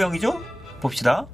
구형이죠? 봅시다.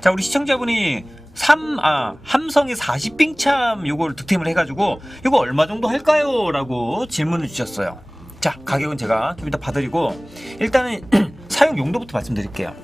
자, 우리 시청자분이 3, 아, 함성의 40빙참 요걸 득템을 해가지고 이거 얼마 정도 할까요? 라고 질문을 주셨어요. 자, 가격은 제가 좀 이따 봐드리고 일단은 사용 용도부터 말씀드릴게요.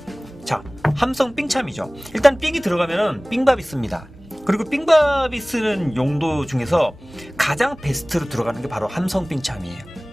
자, 함성 빙참이죠. 일단 빙이 들어가면은 빙밥이 씁니다. 그리고 빙밥이 쓰는 용도 중에서 가장 베스트로 들어가는 게 바로 함성 빙참이에요.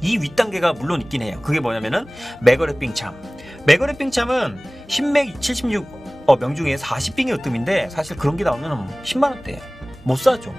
이 윗단계가 물론 있긴 해요. 그게 뭐냐면은 메거렛 빙참. 메거렛 빙참은 10맥 76 어, 명 중에 40빙이 으뜸인데 사실 그런 게 나오면 10만 원대 못 사죠.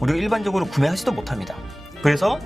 우리가 일반적으로 구매하지도 못합니다. 그래서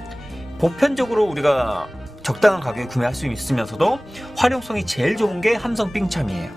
보편적으로 우리가 적당한 가격에 구매할 수 있으면서도 활용성이 제일 좋은 게 함성 빙참이에요.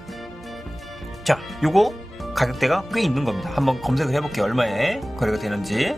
자, 요거 가격대가 꽤 있는 겁니다. 한번 검색을 해볼게요. 얼마에 거래가 되는지.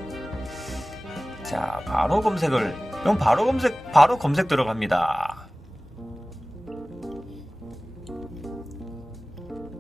자, 바로 검색을 그럼 바로 검색 바로 검색 들어갑니다.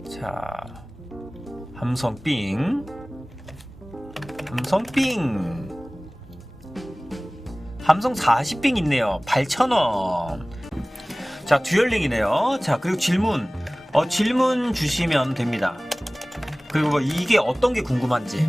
자, 함성삥, 함성삥, 함성 40삥 있네요. 8,000원. 자, 듀얼링이네요. 자, 그리고 질문, 어, 질문 주시면 됩니다. 그리고 뭐 이게 어떤 게 궁금한지,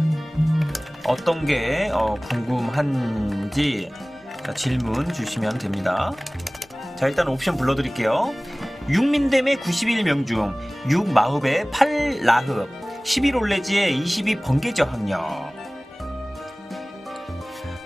어떤 게 어, 궁금한지 자, 질문 주시면 됩니다. 자, 일단 옵션 불러드릴게요. 6민댐의 91명 중 6마흡의 8라흡 11올레지의 22 번개 저항력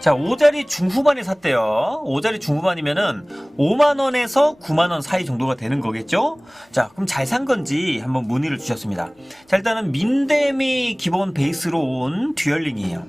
자, 5자리 중후반에 샀대요. 5자리 중후반이면은 5만원에서 9만원 사이 정도가 되는 거겠죠? 자, 그럼 잘 산 건지 한번 문의를 주셨습니다. 자, 일단은 민댐이 기본 베이스로 온 듀얼링이에요.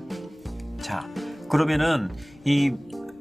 자, 그러면은 이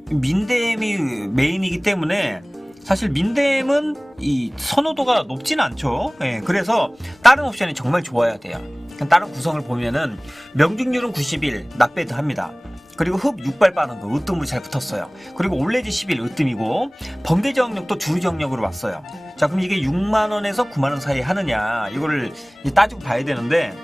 민댐이 메인이기 때문에 사실 민댐은 이 선호도가 높진 않죠. 예, 그래서 다른 옵션이 정말 좋아야 돼요. 다른 구성을 보면은 명중률은 91, 낫배드 합니다. 그리고 흡 6발 빠는 거, 으뜸으로 잘 붙었어요. 그리고 올레지 11, 으뜸이고, 번개 저항력도 주루 저항력으로 왔어요. 자, 그럼 이게 6만 원에서 9만 원 사이 하느냐, 이거를 따지고 봐야 되는데,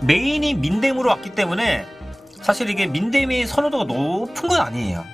메인이 민댐으로 왔기 때문에, 사실 이게 민댐이 선호도가 높은 건 아니에요.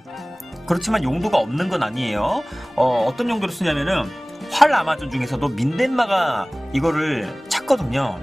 그렇지만 용도가 없는 건 아니에요. 어, 어떤 용도로 쓰냐면은 활 아마존 중에서도 민댐마가 이거를 찾거든요.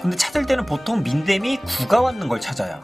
근데 찾을 때는 보통 민댐이 9가 왔는 걸 찾아요.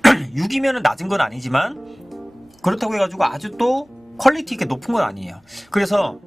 6이면은 낮은 건 아니지만 그렇다고 해가지고 아주 또 퀄리티 있게 높은 건 아니에요. 그래서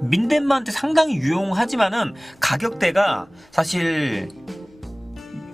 민댐마한테 상당히 유용하지만은 가격대가 사실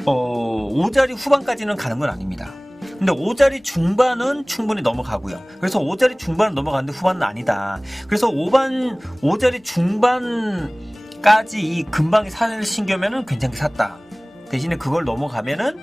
어 5자리 후반까지는 가는 건 아닙니다. 근데 5자리 중반은 충분히 넘어가고요. 그래서 5자리 중반은 넘어가는데 후반은 아니다. 그래서 5반 5자리 중반까지 이 금방에 살 신겨면은 괜찮게 샀다. 대신에 그걸 넘어가면은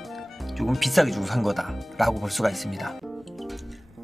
조금 비싸게 주고 산 거다라고 볼 수가 있습니다.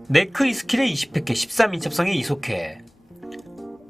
네크 이스킬의 20팩에 13인첩성의 이속해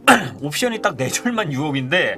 옵션이 딱 4절만 유혹인데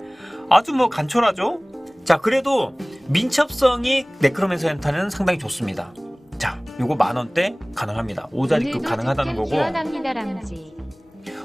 아주 뭐 간촐하죠? 자 그래도 민첩성이 네크로맨서 엔타는 상당히 좋습니다. 자 요거 만원대 가능합니다. 5자리급 가능하다는 거고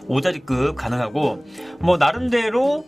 5자리급 가능하고 뭐 나름대로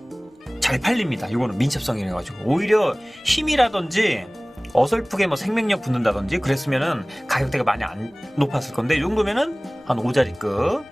잘 팔립니다. 이거는 민첩성이라 가지고 오히려 힘이라든지 어설프게 뭐 생명력 붙는다든지 그랬으면은 가격대가 많이 안 높았을 건데 이 정도면은 한 5자리급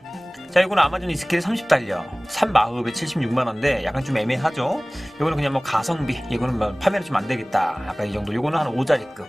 자 이거는 아마존 이스킬이 30달러 3마흡에 76만원인데 약간 좀 애매하죠? 이거는 그냥 뭐 가성비 이거는 뭐 판매는 좀 안되겠다. 약간 이 정도. 이거는 한 5자리급.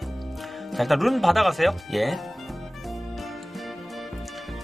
자 일단 룬 받아가세요. 예.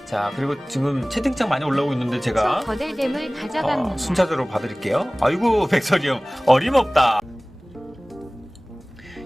자 그리고 지금 채팅창 많이 올라오고 있는데 제가 거들뱀을 어, 가져갑니다. 순차적으로 봐드릴게요. 아이고 백설이 형. 어림없다.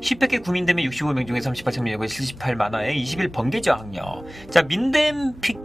10팩의 구민댐의 65명 중에 38,000명에 78만화에 21 번개 저항력. 자 민댐 피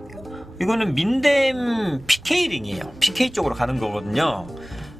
이거는 민댐 PK링이에요. PK 쪽으로 가는 거거든요.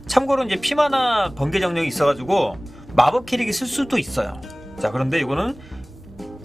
참고로 이제 피마나 번개 정력이 있어가지고 마법 캐릭이 쓸 수도 있어요. 자 그런데 이거는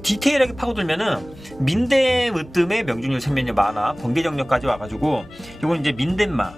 디테일하게 파고들면은 민댐 으뜸의 명중률 생명력 많아 번개 정력까지 와가지고 이건 이제 민댐마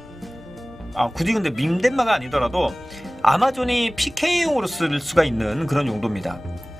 아 굳이 근데 민덴마가 아니더라도 아마존이 PK용으로 쓸 수가 있는 그런 용도입니다.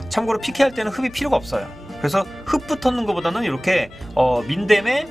참고로 PK 할 때는 흡이 필요가 없어요. 그래서 흡 붙었는 것보다는 이렇게 어, 민댐에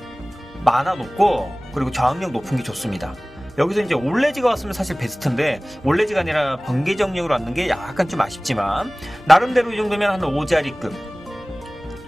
만화 높고 그리고 저항력 높은 게 좋습니다. 여기서 이제 올레지가 왔으면 사실 베스트인데 올레지가 아니라 번개 정력으로 왔는 게 약간 좀 아쉽지만 나름대로 이 정도면 한 5자리급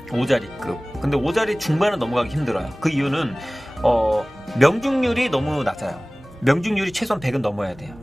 5자리급 근데 5자리 중반은 넘어가기 힘들어요. 그 이유는 어, 명중률이 너무 낮아요. 명중률이 최소한 100은 넘어야 돼요.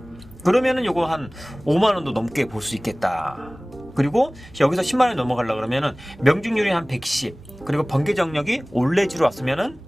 그러면은 요거 한 5만 원도 넘게 볼 수 있겠다. 그리고 여기서 10만 원이 넘어가려 그러면은 명중률이 한 110. 그리고 번개 정력이 올레지로 왔으면은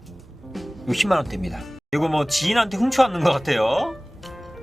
요 10만 원대입니다. 이거 뭐 지인한테 훔쳐왔는 것 같아요.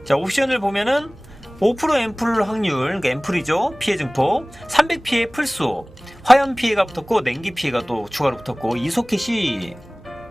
자 옵션을 보면은 5% 앰플 확률, 그러니까 앰플이죠. 피해 증폭, 300 피해 풀수, 화염 피해가 붙었고 냉기 피해가 또 추가로 붙었고 이 소켓이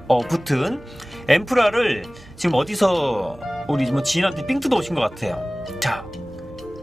어, 붙은 앰플화를 지금 어디서 우리 뭐 지인한테 삥 뜯어 오신 것 같아요. 자,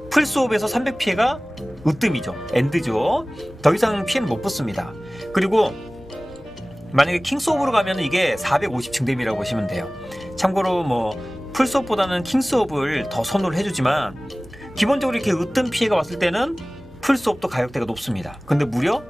풀수업에서 300 피해가 으뜸이죠. 엔드죠. 더 이상 피해는 못 붙습니다. 그리고 만약에 킹스 오브로 가면 이게 450 증댐이라고 보시면 돼요. 참고로 뭐 풀수업보다는 킹스오브를 더 선호를 해주지만 기본적으로 이렇게 으뜸 피해가 왔을 때는 풀수업도 가격대가 높습니다. 근데 무려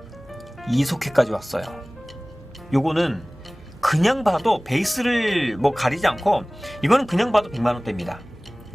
2소켓까지 왔어요. 요거는 그냥 봐도 베이스를 뭐 가리지 않고 이거는 그냥 봐도 100만 원대입니다.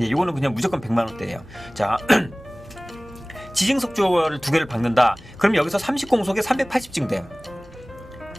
예, 이거는 그냥 무조건 100만 원대예요. 자, 지징 속주어를 두 개를 박는다. 그럼 여기서 30공속에 380 증댐.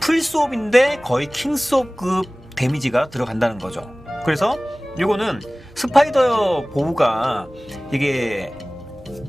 풀수업인데 거의 킹수업급 데미지가 들어간다는 거죠. 그래서 이거는 스파이더 보호가 이게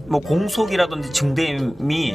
뭐 공속이라든지 증댐이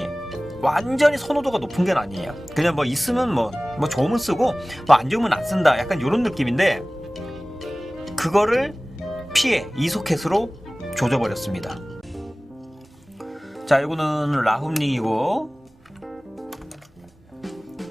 완전히 선호도가 높은 게 아니에요. 그냥 뭐 있으면 뭐, 뭐 좋으면 쓰고 뭐 안 좋으면 안 쓴다. 약간 이런 느낌인데 그거를 피해 이소켓으로 조져버렸습니다. 자, 이거는 라훔링이고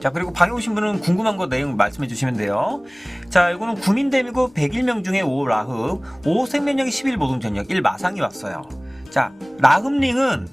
자, 그리고 방에 오신 분은 궁금한 거 내용 말씀해 주시면 돼요. 자, 이거는 구민댐이고 101명 중에 5 라흡, 5 생명력이 11 모동 전력, 1 마상이 왔어요. 자, 라흡링은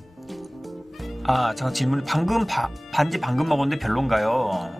아, 잠깐 질문. 방금 바- 반지 방금 먹었는데 별론가요?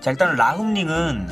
자, 일단 라흡링은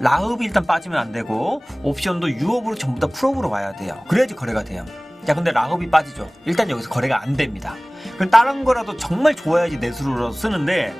라흡이 일단 빠지면 안 되고 옵션도 유업으로 전부 다 풀업으로 와야 돼요. 그래야지 거래가 돼요. 자, 근데 라흡이 빠지죠. 일단 여기서 거래가 안 됩니다. 그럼 다른 거라도 정말 좋아야지 내수로 쓰는데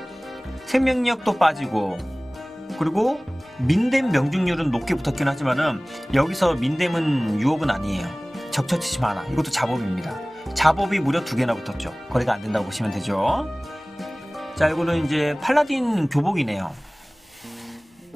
생명력도 빠지고 그리고 민댐 명중률은 높게 붙었긴 하지만은 여기서 민댐은 유업은 아니에요. 적처치지 않아. 이것도 자법입니다. 자법이 무려 두 개나 붙었죠. 거래가 안 된다고 보시면 되죠. 자, 이거는 이제 팔라딘 교복이네요.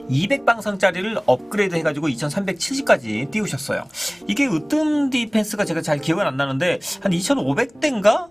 200방상짜리를 업그레이드 해가지고 2370까지 띄우셨어요. 이게 으뜸 디펜스가 제가 잘 기억은 안 나는데 한 2500대인가?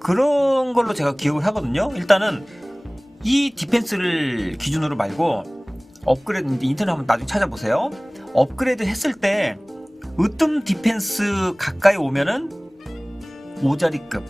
그런 걸로 제가 기억을 하거든요. 일단은 이 디펜스를 기준으로 말고 업그레이드 인터넷 한번 나중에 찾아보세요. 업그레이드 했을 때 으뜸 디펜스 가까이 오면은 5자리급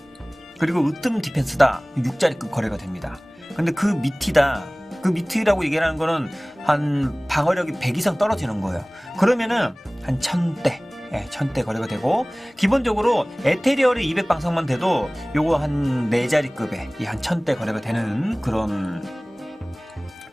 그리고 으뜸 디펜스다 6자리급 거래가 됩니다. 근데 그 밑이다 그 밑이라고 얘기하는 거는 한 방어력이 100 이상 떨어지는 거예요. 그러면은 한 1000대 예, 1000대 거래가 되고 기본적으로 에테리얼이 200방상만 돼도 요거 한 4자리급에 한 1000대 거래가 되는 그런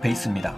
베이스입니다.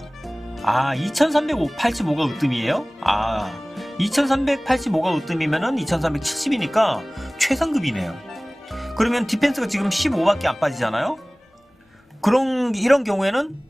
아, 2385가 으뜸이에요? 아, 2385가 으뜸이면은 2370이니까 최상급이네요. 그러면 디펜스가 지금 15밖에 안 빠지잖아요? 그런, 이런 경우에는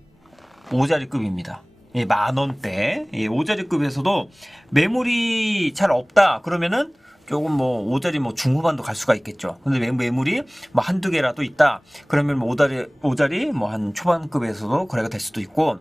5자리급입니다. 예, 만 원대. 예, 5자리급에서도 매물이 잘 없다. 그러면은 조금 뭐 5자리 뭐 중후반도 갈 수가 있겠죠. 근데 매- 매물이 뭐 한두 개라도 있다. 그러면 뭐 5자리, 5자리 뭐 한 초반급에서도 거래가 될 수도 있고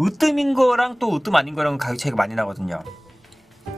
으뜸인 거랑 또 으뜸 아닌 거랑 가격 차이가 많이 나거든요.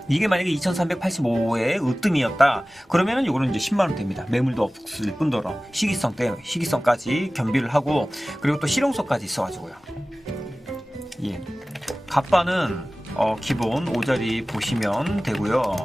이게 만약에 2385의 으뜸이었다. 그러면은 이거는 이제 10만 원 됩니다. 매물도 없을 뿐더러 시기성 때문에 시기성까지 겸비를 하고 그리고 또 실용성까지 있어가지고요. 예. 갑바는 어, 기본 5자리 보시면 되고요.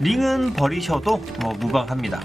링은 버리셔도 뭐 무방합니다.